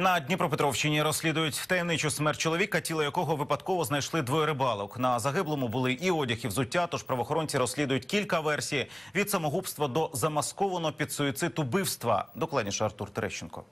На Дніпропетровщині розслідують таємничу смерть чоловіка, тіло якого випадково знайшли двоє рибалок. На загиблому були і одяг, і взуття. Тож правоохоронці розслідують кілька версій від самогубства до замасковано під суїцид убивства. Докладніше Артур Терещенко.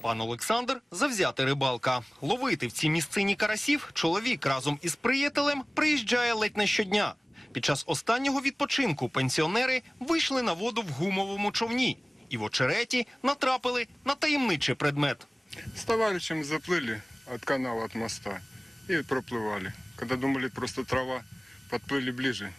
Пан Олександр завзяти рибалка. Ловити в цій місцині карасів чоловік разом із приятелем приїжджає ледь не щодня. Під час останнього відпочинку пенсіонери вийшли на воду в гумовому човні і в очереті натрапили на таємничий предмет. С товарищем заплыли от канала, от моста и проплывали. Когда думали просто трава, подплыли ближе,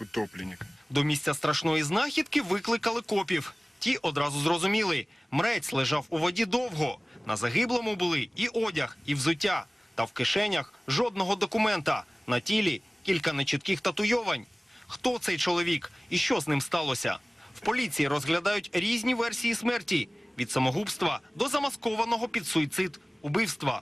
утопленник. До місця страшної знахідки викликали копів. Ті одразу зрозуміли, мрець лежав у воді довго. На загиблому були і одяг, і взуття. Та в кишенях жодного документа. На тілі кілька нечітких татуйовань. Хто цей чоловік і що з ним сталося? В поліції розглядають різні версії смерті від самогубства до замаскованого під суїцид убивства.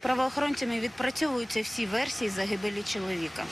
Правоохоронцями відпрацьовуються всі версії загибелі чоловіка.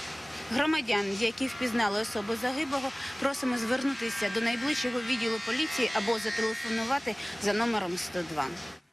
Громадян, які впізнали особу загиблого, просимо звернутися до найближчого відділу поліції або зателефонувати за номером 102.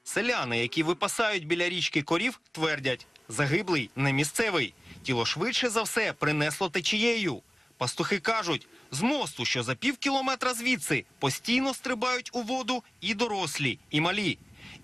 Селяни, які випасають біля річки корів, твердять, загиблий не місцевий. Тіло швидше за все принесло течією. Пастухи кажуть, з мосту, що за пів кілометра звідси, постійно стрибають у воду і дорослі, і малі.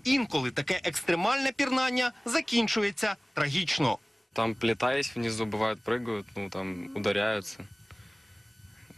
Інколи таке екстремальне пірнання закінчується трагічно. Там плита есть внизу, бывает прыгают, ну там ударяются.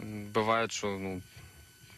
М, Бывает, что ну,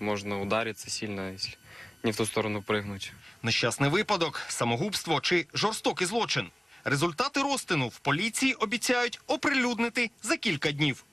можно удариться сильно, если не в ту сторону прыгнуть. Нещасний випадок, самогубство чи жорстокий злочин. Результати розтину в поліції обіцяють оприлюднити за кілька днів.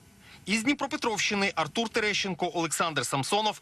Із Дніпропетровщини Артур Терещенко, Олександр Самсонов,